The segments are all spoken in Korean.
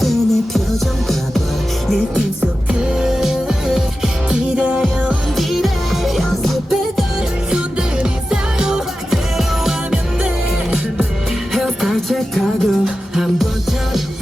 내 표정 봐봐. 느낌 속끝 기다려온 뒤래 연습했던 손들이 서로 그대로 하면 돼. 헤어스타일 체크하고 한번 turn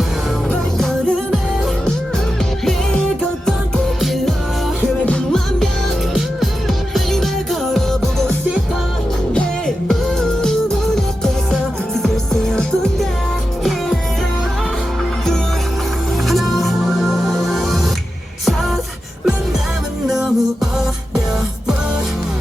너무 어려워.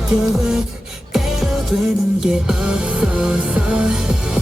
계획대로 되는 게 없어서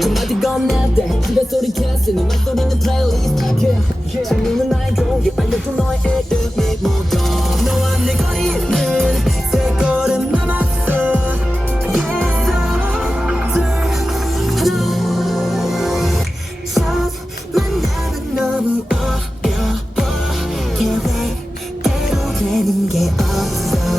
정말 건넬 때 집에 소리 캔슬 음악 소리는 플레이리스트. 질문은 나의 종이 알려줘 너의